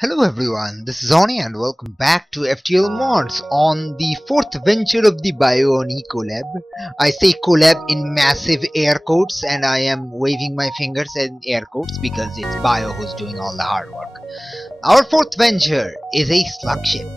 Hello everyone, this is Ani and welcome back to FTL Mods on the fourth venture of the BioAni collab. I say collab in massive air quotes and I am waving my fingers in air quotes because it's Bio who's doing all the hard work. Our fourth venture is a slug ship.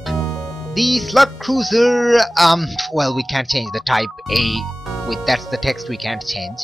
The slug cruiser, um, well we can't change the type A, with that's the text we can't change.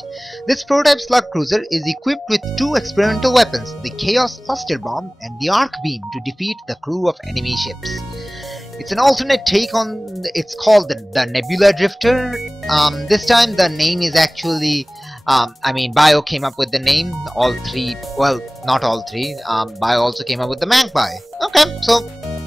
This prototype slug cruiser is equipped with two experimental weapons, the Chaos Cluster Bomb and the Arc Beam to defeat the crew of enemy ships. It's an alternate take on, it's called the, the Nebula Drifter. Um, this time the name is actually, um, I mean Bio came up with the name, all three, well not all three, um, Bio also came up with the Magpie. Okay, so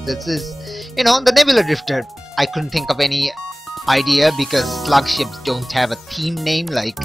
this is you know, the Nebula Drifter. I couldn't think of any idea because slug ships don't have a theme name like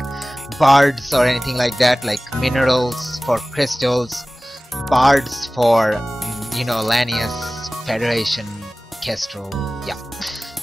bards or anything like that, like minerals for crystals, bards for, you know, Lanius, Federation, Kestrel, yeah.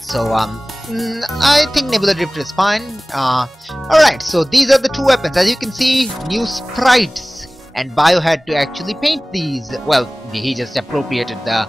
So, um, mm, I think Nebula Drifter is fine. Uh, Alright, so these are the two weapons. As you can see, new sprites. And Bio had to actually paint these. Well, he just appropriated the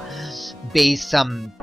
base some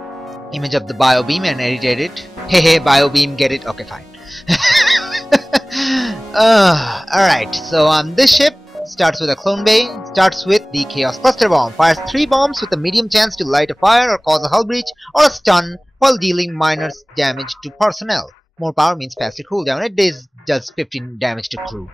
image of the bio beam and edited it. Hey hey bio beam get it? Okay fine. uh, Alright, so on this ship starts with a clone bay, starts with the Chaos Cluster Bomb, fires 3 bombs with a medium chance to light a fire or cause a hull breach or a stun while dealing minor damage to personnel. More power means faster cooldown, it does, does 15 damage to crew.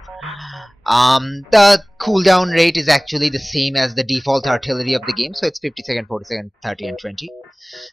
Um, the cooldown rate is actually the same as the default artillery of the game, so it's 50 second, 40 second, 30 and 20.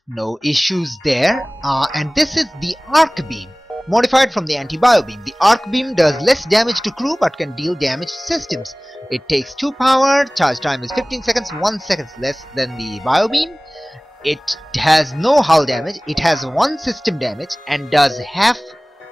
No issues there. Uh, and this is the arc beam, modified from the anti-bio beam. The arc beam does less damage to crew but can deal damage to systems. It takes 2 power, charge time is 15 seconds, 1 second less than the bio beam. It has no hull damage, it has 1 system damage and does half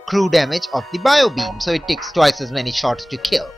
crew damage of the bio beam, so it takes twice as many shots to kill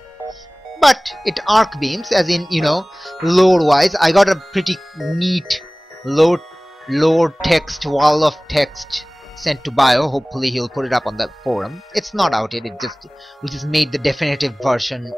but it arc beams as in you know load wise I got a pretty neat load load text wall of text sent to bio. Hopefully he'll put it up on the forum. It's not out yet. It just we just made the definitive version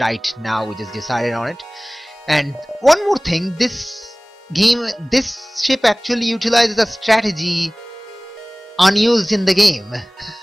right now. We just decided on it. And one more thing. This game this ship actually utilizes a strategy unused in the game.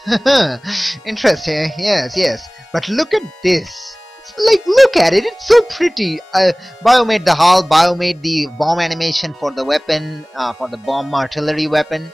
Interesting. Yes yes. But look at this like look at it. It's so pretty. Uh, bio made the hull bio made the bomb animation for the weapon uh, for the bomb artillery weapon.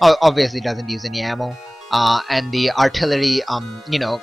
Obviously doesn't use any ammo. Uh, and the artillery um you know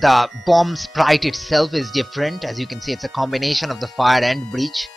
the bomb sprite itself is different. As you can see it's a combination of the fire and breach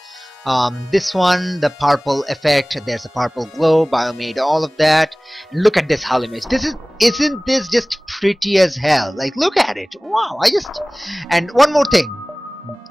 um, this one the purple effect there's a purple glow bio made all of that. Look at this hull image this is isn't this just pretty as hell? Like look at it. Wow I just and one more thing.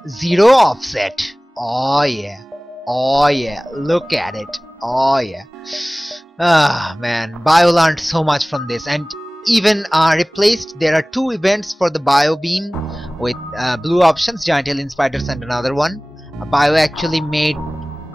Zero offset. Oh yeah. Oh yeah. Look at it. Oh yeah. Ah man. Bio learned so much from this. And even uh, replaced there are two events for the bio beam with uh, blue options giant alien spiders and another one bio actually made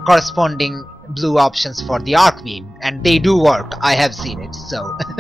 corresponding blue options for the arc beam and they do work. I have seen it so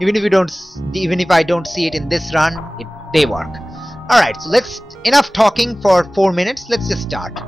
even if you don't even if I don't see it in this run it, they work. Alright so let's enough talking for four minutes. Let's just start.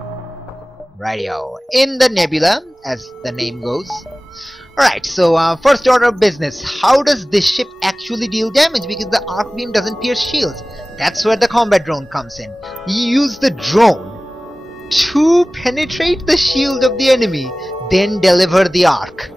Radio. In the nebula as the name goes. Alright, so uh, first order of business, how does this ship actually deal damage? Because the arc beam doesn't pierce shields? That's where the combat drone comes in. You use the drone to penetrate the shield of the enemy, then deliver the arc.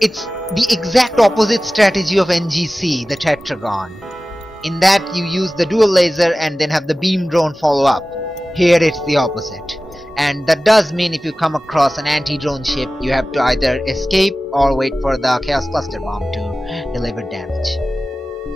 It's the exact opposite strategy of Engi C, the Tetragon. In that you use the dual laser and then have the beam drone follow up. Here it's the opposite. And that does mean if you come across an anti-drone ship, you have to either escape or wait for the Chaos Cluster Bomb to deliver damage.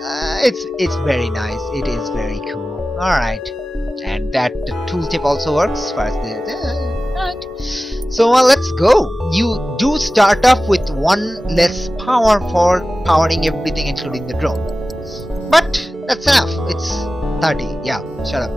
Uh, it's it's very nice. It is very cool. Alright and that tooltip also works so uh, let's go. You do start off with one less power for powering everything including the drone. But that's enough. It's 30 yeah shut up.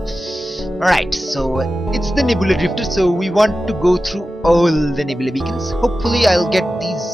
Alright so it's the nebula drifter so we want to go through all the nebula beacons. Hopefully I'll get these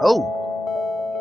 oh.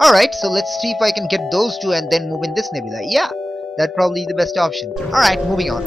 Alright so let's see if I can get those two and then move in this nebula. Yeah that probably the best option alright moving on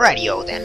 Radio then.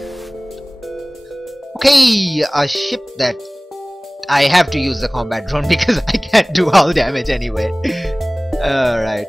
Okay, a ship that I have to use the combat drone because I can't do all damage anyway. Alright.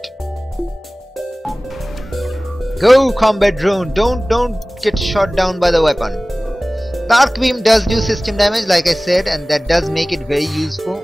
Go combat drone, don't don't get shot down by the weapon. The arc beam does do system damage like I said and that does make it very useful.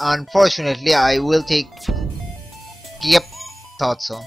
Unfortunately I will take Yep, thought so.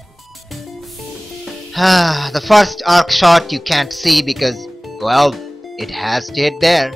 Ah, the first arc shot you can't see because well it has hit there.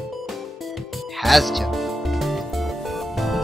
Has to.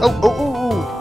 Oh, oh, oh, oh.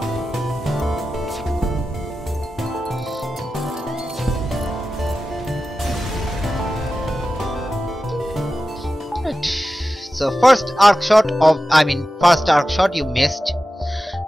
So first arc shot of, I mean first arc shot you missed.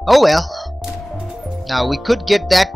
Oh well. Now we could get that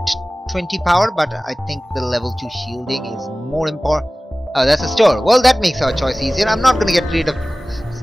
20 power but I think the level 2 shielding is more important. Oh that's a store. Well that makes our choice easier. I'm not gonna get rid of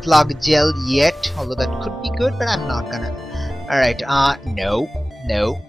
slug gel yet although that could be good but I'm not gonna. Alright, uh no, no.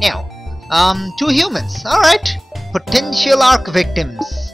Now, um, two humans. Alright. Potential arc victims.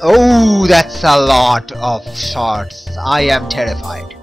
Oh, that's a lot of shots. I am terrified.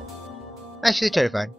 Actually terrified.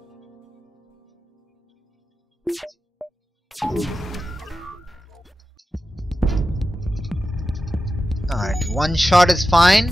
Alright, one shot is fine.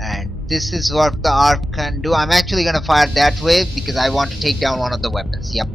And this is what the arc can do. I'm actually gonna fire that way because I want to take down one of the weapons. Yep.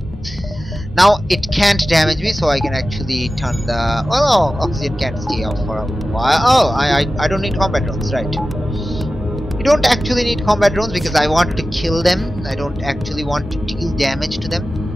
Now it can't damage me, so I can actually turn the. Oh, oxygen can't stay off for a while. Oh, I, I I don't need combat drones, right? You don't actually need combat drones because I want to kill them. I don't actually want to deal damage to them,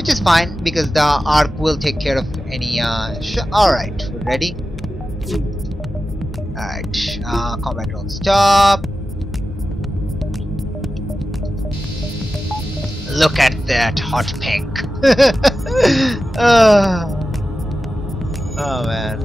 which is fine because the arc will take care of any. Uh, all right, ready? All right, uh, combat drone stop. Look at that hot pink. oh. oh man.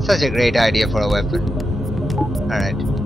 Such a great idea for a weapon. Alright.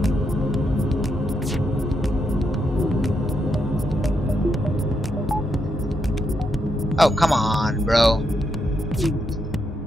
Oh, come on, bro.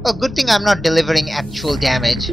Oh, good thing I'm not delivering actual damage.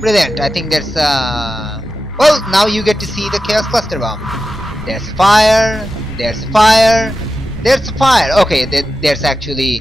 Brilliant. I think there's uh well, now you get to see the Chaos Cluster Bomb. There's fire, there's fire, there's fire. Okay, there, there's actually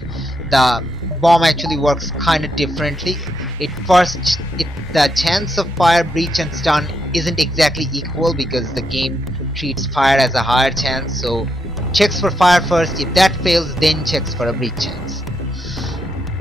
the bomb actually works kind of differently. It first, it, the chance of fire, breach, and stun isn't exactly equal because the game treats fire as a higher chance. So checks for fire first. If that fails, then checks for a breach chance.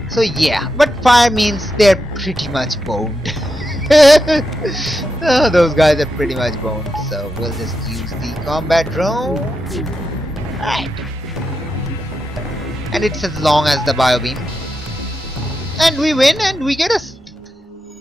So yeah, but fire means they're pretty much boned. oh, those guys are pretty much boned, so we'll just use the combat drone. Right. And it's as long as the bio beam. And we win and we get us.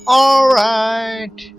Alright.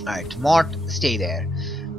Alright, Mort, stay there.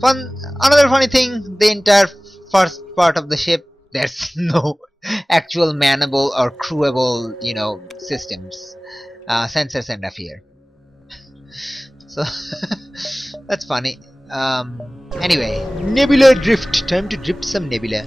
Fun another funny thing, the entire first part of the ship, there's no actual manable or crewable, you know, systems uh, sensors end up here. so that's funny. Um, anyway, Nebula Drift. Time to drift some Nebula.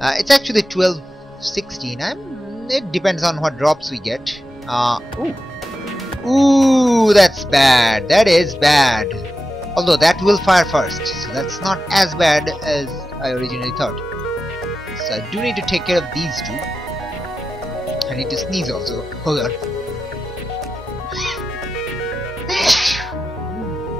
Uh, it's actually 12, 16. I'm, it depends on what drops we get. Uh, ooh. Ooh, that's bad. That is bad. Although that will fire first, so that's not as bad as I originally thought. So I do need to take care of these two. I need to sneeze also. Hold on.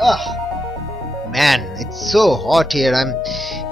Ugh. Man, it's so hot here. I'm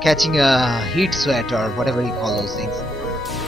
catching a heat sweat or whatever you call those things.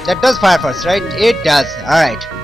That does fire first, right? It does. Alright.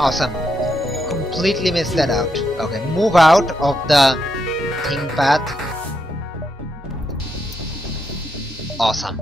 Awesome. Completely missed that out. Okay, move out of the thing path Awesome.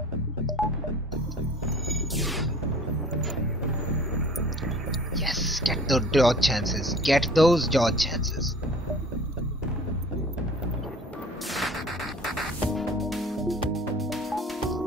Yes, get those dodge chances. Get those dodge chances.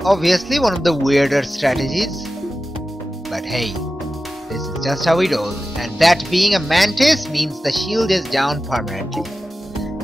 Obviously, one of the weirder strategies But hey, this is just how we roll. And that being a mantis means the shield is down permanently.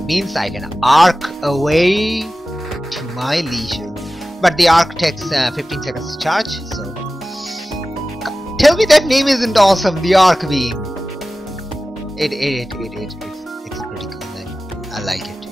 Means I can arc away to my leisure. But the arc takes uh, 15 seconds to charge, so... Tell me that name isn't awesome, the arc beam. It, it, it, it, it, it's, it's pretty cool name. I like it.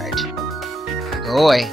Right. Go away.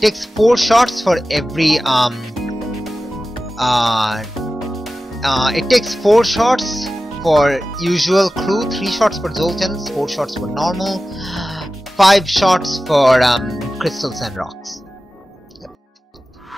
Takes 4 shots for every, um... Uh... Uh, it takes 4 shots for usual crew, 3 shots for Zoltans, 4 shots for normal, 5 shots for um, crystals and rocks. Yep.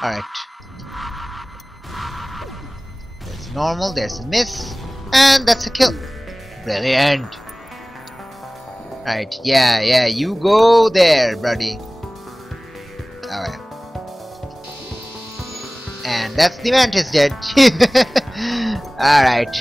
Alright. There's normal, there's a miss, and that's a kill. Brilliant. Right, yeah, yeah, you go there, buddy. That's the mantis dead. Alright.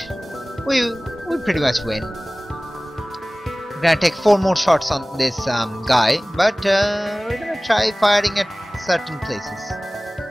We, we pretty much win. We're gonna take four more shots on this um, guy, but uh, we're gonna try firing at certain places.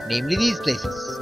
Namely these places.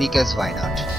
because why not?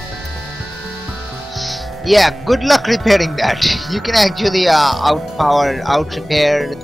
Yeah, good luck repairing that. You can actually uh, outpower, out-repair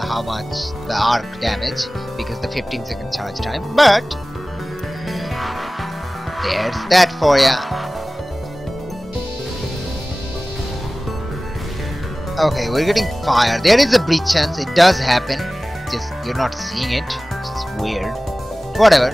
how much the arc damage because the 15 second charge time, but there's that for ya. Okay, we're getting fire. There is a breach chance. It does happen. Just you're not seeing it. It's weird. Whatever.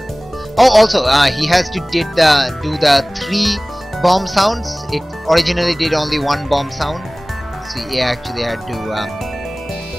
Oh, also, uh, he has to did the do the three bomb sounds. It originally did only one bomb sound, so he actually had to. Um,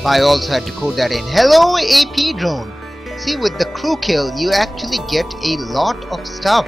I also had to code that in. Hello, AP drone. See, with the crew kill, you actually get a lot of stuff.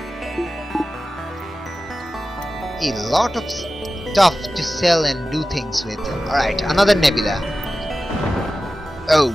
A lot of stuff to sell and do things with. Alright, another nebula. Oh.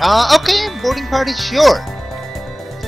Uh, okay, boarding party, sure.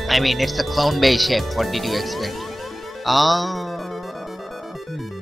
I mean, it's a clone base ship. What did you expect? Ah. Hmm.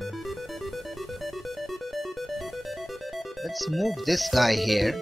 Let's move this guy here.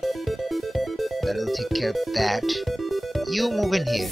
That'll take care of that. You move in here.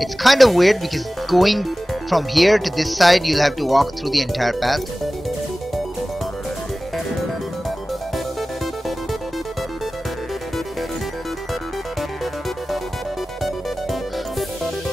It's kind of weird because going from here to this side, you'll have to walk through the entire path.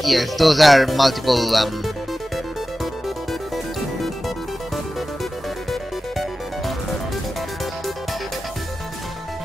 Yes, those are multiple um,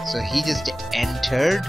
So he just entered.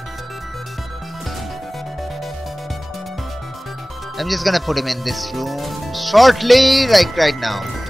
I'm just gonna put him in this room shortly, like right now.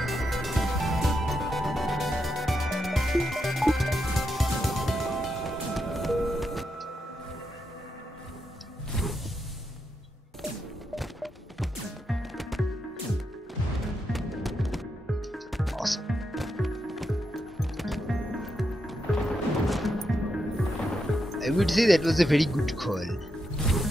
That was a very good call.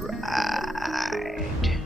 Right.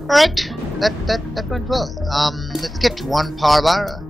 Alright, that, that, that went well. Um, let's get one power bar.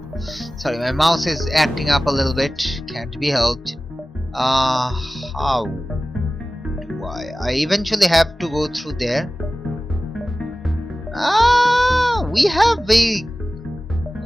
Sorry, my mouse is acting up a little bit. Can't be helped. Uh, how do I? I eventually have to go through there. Ah, we have a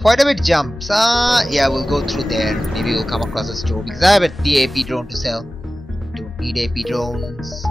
quite a bit jumps. Ah, yeah, we'll go through there. Maybe we'll come across a store because I have the AP drone to sell. Don't need AP drones.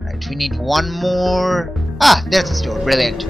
Right, we need one more. Ah, there's a store. Brilliant.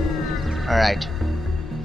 All right,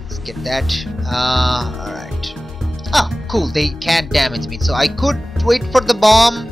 let's get that. Uh, all right. Ah, cool. They can't damage me, so I could wait for the bomb.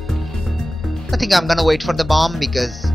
I think I'm gonna wait for the bomb because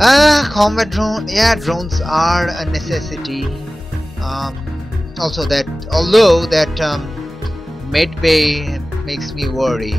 Ah, combat drone. Yeah, drones are a necessity. Um, also, that although that um, medbay makes me worry.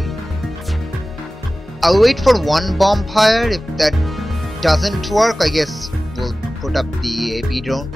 I'll wait for one bomb fire. If that doesn't work, I guess we'll put up the AP drone.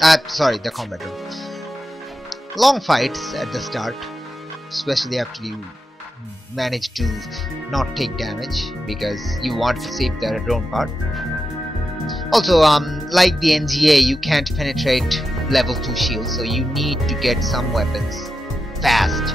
Ah, sorry, the combat drone. Long fights at the start, especially after you manage to not take damage because you want to save the drone part also um like the Engi A you can't penetrate level 2 shields so you need to get some weapons fast.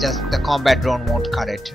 Just the combat drone won't cut it.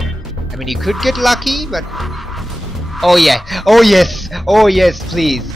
I mean you could get lucky but oh yeah. Oh yes. Oh yes please.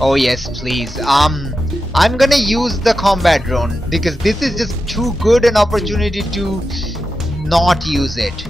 Oh yes please. Um I'm gonna use the combat drone because this is just too good an opportunity to not use it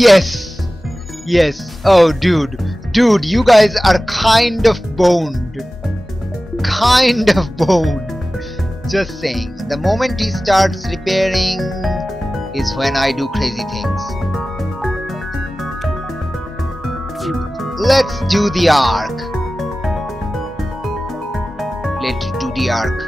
yes. Yes. Oh dude. Dude you guys are kind of boned. Kind of boned. Just saying. The moment he starts repairing is when I do crazy things. Let's do the arc. Let's do the arc.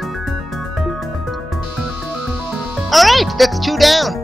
Alright that's two down.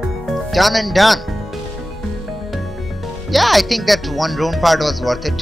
Done and done yeah I think that one drone part was worth it.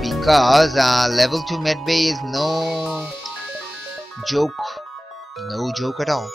Because uh, level 2 medbay is no joke. No joke at all.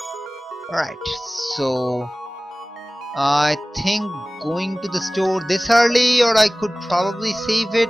Alright so I think going to the store this early or I could probably save it.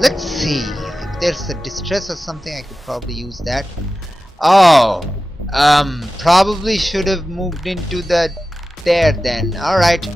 Let's see there's a distress or something I could probably use that. Oh um probably should have moved into the there then. Alright.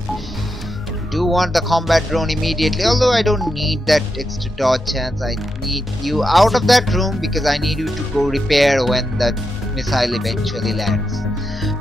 Do want the combat drone immediately although I don't need that extra dodge chance. I need you out of that room because I need you to go repair when the missile eventually lands.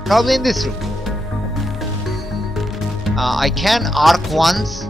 Probably in this room. Uh, I can arc once.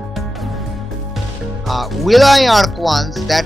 Uh, will I arc once? That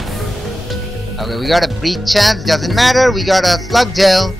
okay we got a breach chance doesn't matter we got a slug gel.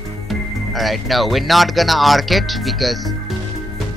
Alright no we're not gonna arc it because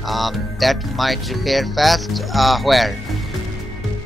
um, that might repair fast. Uh, where?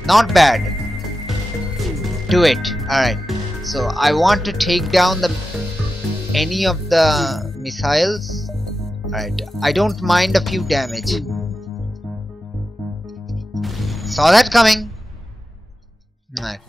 Not bad. Do it. Alright so I want to take down the any of the missiles. Alright I don't mind a few damage. Saw that coming. Alright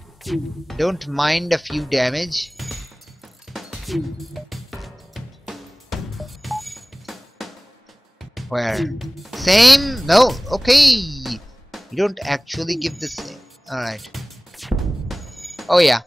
don't mind a few damage Where? Same? No. Okay. You don't actually give the same. Alright. Oh yeah.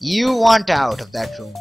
You want out of that room.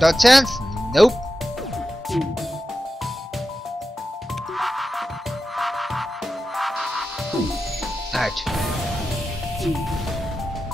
No chance? Nope.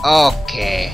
Okay.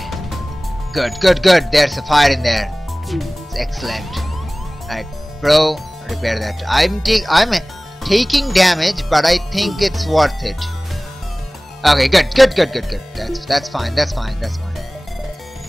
Good, good, good. There's a fire in there. It's excellent. Right, bro, repair that. I'm I'm taking damage, but I think it's worth it. Okay, good, good, good, good, good. That's that's fine. That's fine. That's fine.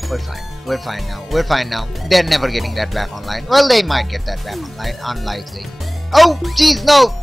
We're fine. We're fine now. We're fine now. They're never getting that back online. Well, they might get that back online. Unlikely. Oh, jeez, no.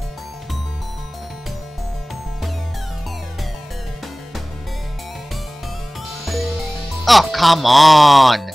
Oh, come on.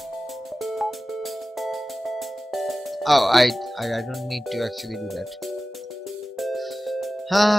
Oh, I, I, I don't need to actually do that.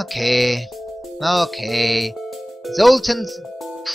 Okay. Okay. Zoltan's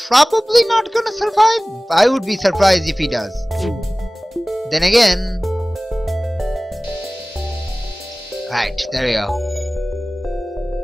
probably not gonna survive. I would be surprised if he does. Then again... Right, there we go.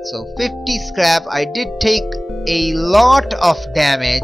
So 50 scrap. I did take a lot of damage.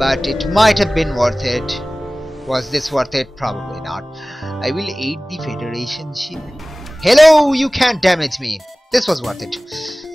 But it might have been worth it. Was this worth it? Probably not. I will aid the Federation ship. Hello, you can't damage me. This was worth it.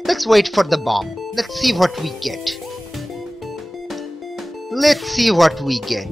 Let's wait for the bomb. Let's see what we get. Let's see what we get.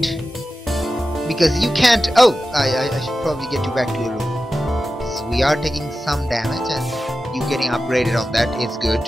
Because you can't... Oh, I, I, I should probably get you back to your room. So we are taking some damage and you getting upgraded on that is good.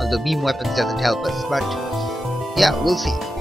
Although beam weapons doesn't help us, but yeah, we'll see.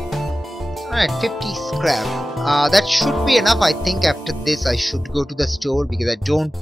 Alright, 50 scrap. Uh, that should be enough. I think after this I should go to the store because I don't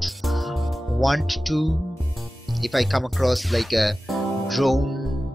want to if I come across like a drone.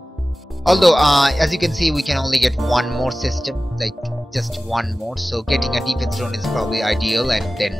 Although, uh, as you can see, we can only get one more system, like just one more. So getting a defense drone is probably ideal and then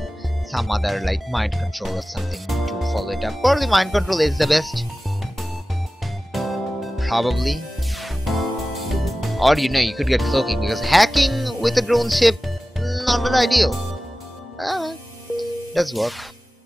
some other like mind control or something to follow it up. Probably mind control is the best. Probably. Or you know, you could get cloaking because hacking with a drone ship, not that ideal. Uh, does work.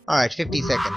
Alright, 50 seconds.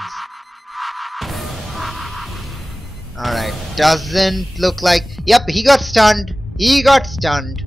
Alright, doesn't look like... Yep, he got stunned. He got stunned.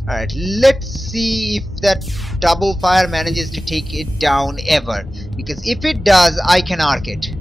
Alright, let's see if that double fire manages to take it down ever. Because if it does, I can arc it.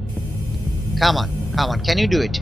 Come on, come on, can you do it?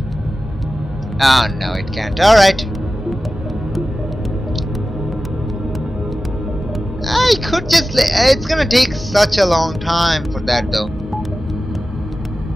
Oh no, it can't. Alright. I could just... It's gonna take such a long time for that though.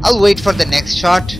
I'll wait for the next shot.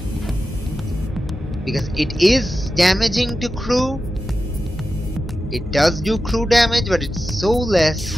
Because it is damaging to crew. It does do crew damage, but it's so less.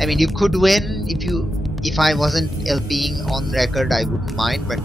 I mean, you could win if you... If I wasn't LPing on record, I wouldn't mind, but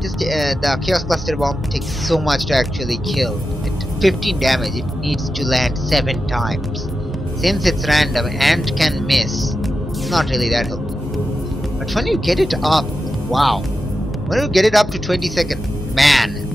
just uh, the chaos cluster bomb takes so much to actually kill. At 15 damage, it needs to land 7 times. Since it's random and can miss, it's not really that helpful. But when you get it up, wow. When you get it up to 20 seconds, man.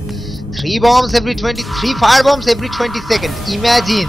3 bombs every 20, 3 fire bombs every 20 seconds. Imagine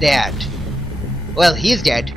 that. Well, he's dead.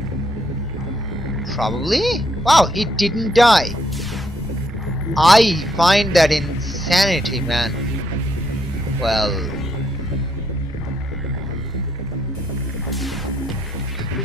Probably? Wow, he didn't die. I find that insanity, man. Well,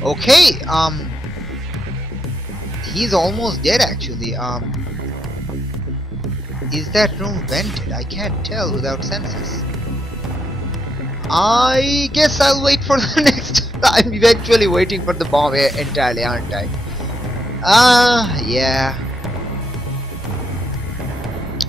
Okay, um, he's almost dead actually. Um, is that room vented? I can't tell without senses. I guess I'll wait for the next. I'm eventually waiting for the bomb entirely, aren't I? Ah, uh, yeah.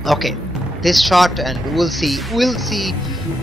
Okay, this shot, and we'll see. We'll see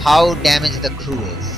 how damaged the crew is.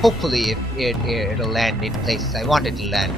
Hopefully it, it, it'll land in places I want it to land.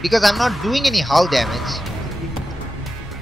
Because I'm not doing any hull damage.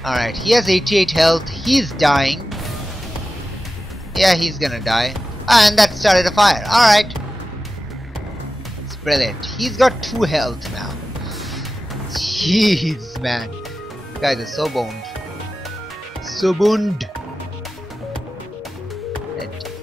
Alright, he has 88 health. He's dying. Yeah, he's gonna die. Ah, and that started a fire. Alright. It's brilliant. He's got 2 health now. Jeez, man. You guys are so boned. So boned.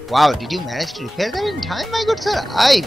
Wow, did you manage to repair that in time, my good sir? I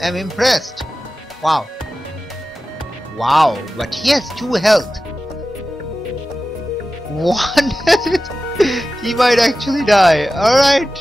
am impressed. Wow. Wow, but he has two health. One he might actually die. Alright.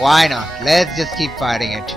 Why not? Let's just keep fighting it.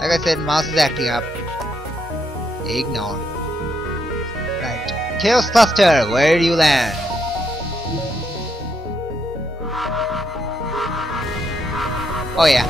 Like I said, mouse is acting up. Ignore. Right. Chaos Cluster, where do you land? Oh yeah.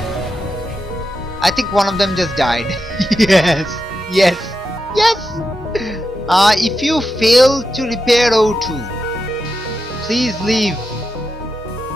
I think one of them just died. yes. Yes. Yes. Uh, if you fail to repair O2, please leave.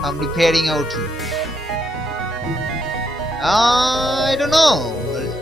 I'm repairing O2. Uh, I don't know.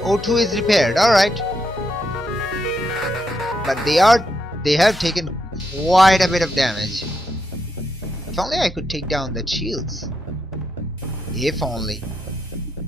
O2 is repaired. Alright. But they are they have taken quite a bit of damage. If only I could take down the shields. If only.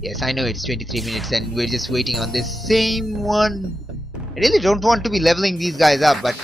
Yes, I know it's 23 minutes and we're just waiting on this same one. I really don't want to be leveling these guys up, but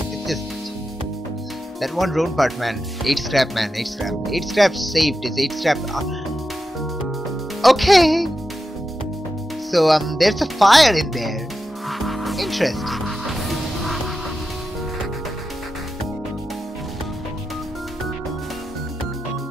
it's just that one drone part, man. 8 scrap, man. 8 scrap. 8 scrap saved. Is 8 scrap. Uh, okay. So um, there's a fire in there. Interesting.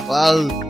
Well,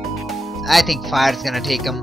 I think fire's gonna take them.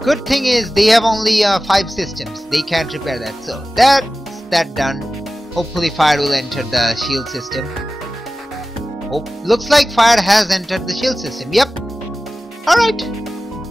Good thing is they have only uh, 5 systems. They can't repair that. So that's that done. Hopefully fire will enter the shield system. Oh, looks like fire has entered the shield system. Yep. Alright.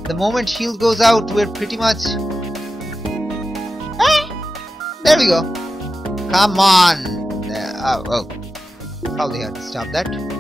The moment shield goes out, we're pretty much... Ah, there we go. Come on. Uh, oh. Probably have to stop that.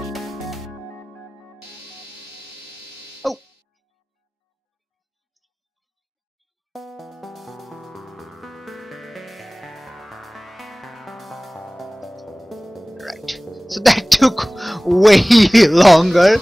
Way longer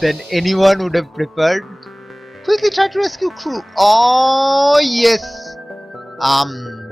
than anyone would have preferred. Quickly try to rescue crew. Oh yes. Um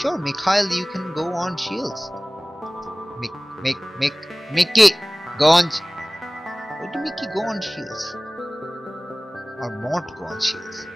Sure, Mikhail, you can go on shields. Mick, Mick, Mick, Mickey, go on. Why did Mickey go on shields? Or Mort go on shields?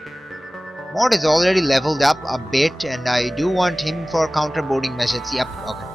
Mort is already leveled up a bit, and I do want him for counterboarding measures. Yep, okay.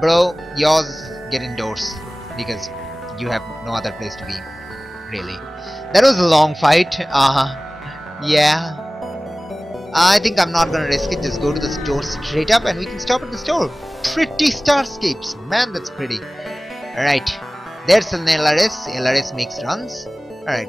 Bro, yours get indoors because you have no other place to be, really. That was a long fight. Uh. Yeah. I think I'm not gonna risk it. Just go to the store straight up, and we can stop at the store. Pretty starscapes, man. That's pretty. All right. There's an LRS. LRS makes runs. All right.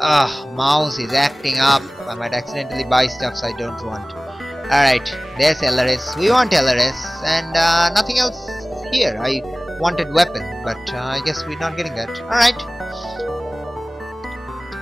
Ah, mouse is acting up. I might accidentally buy stuff I don't want. Alright, there's LRS. We want LRS and uh, nothing else here. I wanted weapon, but uh, I guess we're not getting that. Alright.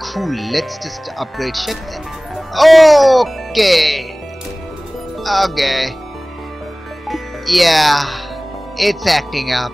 Cool, let's just upgrade ship then. Okay. Okay. Yeah, it's acting up.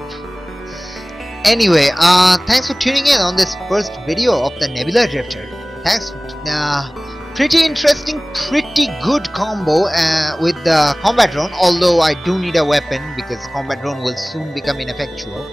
Anyway, uh, thanks for tuning in on this first video of the Nebula Drifter. Thanks. Uh, pretty interesting, pretty good combo uh, with the combat drone. Although I do need a weapon because combat drone will soon become ineffectual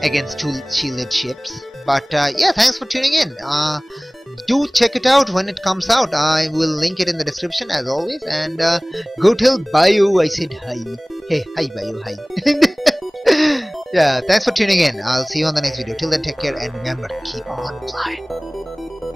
against two shielded ships. But uh, yeah, thanks for tuning in. Uh, do check it out when it comes out. I will link it in the description as always. And uh, go tell Bio I said hi. Hey, hi Bio, hi. yeah, thanks for tuning in. I'll see you on the next video. Till then, take care and remember, keep on flying.